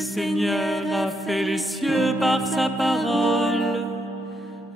Seigneur a fait les cieux par sa parole,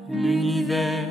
l'univers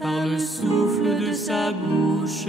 par le souffle de sa bouche.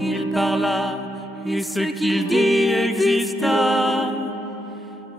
Il parla et ce qu'il dit exista.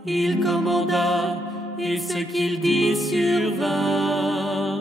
Il commanda et ce qu'il dit survint.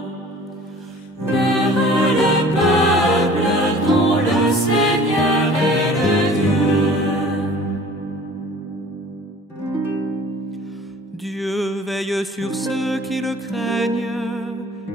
Dieu. Veille sur ceux qui le craignent,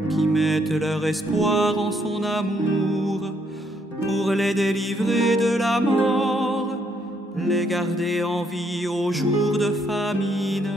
qui mettent leur espoir en son amour, pour les délivrer de la mort, les garder en vie au jour de famine.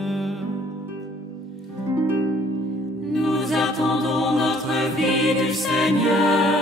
Nous attendons notre vie du Seigneur.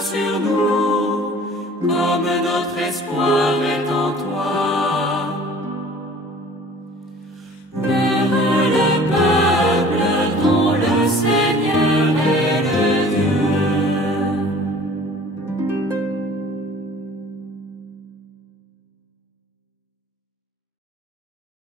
Sur nous, comme notre espoir est en toi.